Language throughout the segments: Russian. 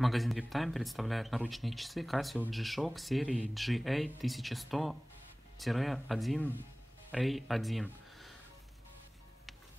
Магазин VIPTime представляет наручные часы Casio G-Shock серии GA1100-1A1.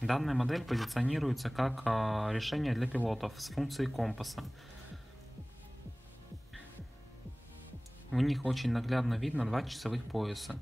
Данная модель позиционируется как а, решение для пилотов с функцией компаса. В них очень наглядно видно два часовых пояса.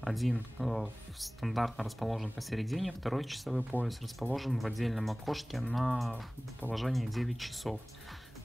Один э, стандартно расположен посередине, второй часовой пояс расположен в отдельном окошке на положении 9 часов.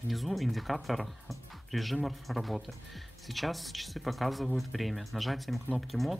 Внизу индикатор режимов работы. Сейчас часы показывают время. Нажатием кнопки мод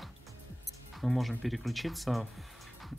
мы можем переключиться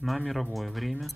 на мировое время.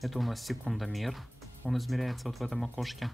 Это у нас секундомер. Он измеряется вот в этом окошке.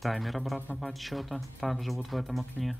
Таймер обратного отсчета также вот в этом окне.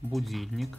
Будильник.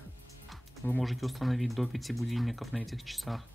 Вы можете установить до 5 будильников на этих часах.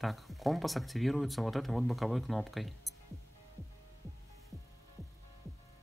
Так, компас активируется вот этой вот боковой кнопкой.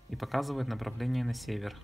И показывает направление на север.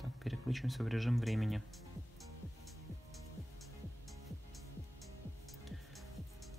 Так, переключимся в режим времени.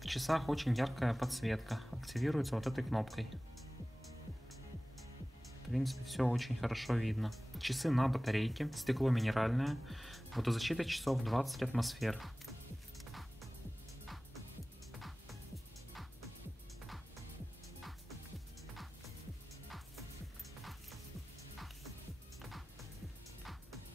В часах очень яркая подсветка. Активируется вот этой кнопкой. В принципе, все очень хорошо видно. Часы на батарейке, стекло минеральное. Водозащита часов 20 атмосфер.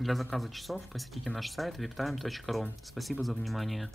Для заказа часов посетите наш сайт viptime.ru. Спасибо за внимание.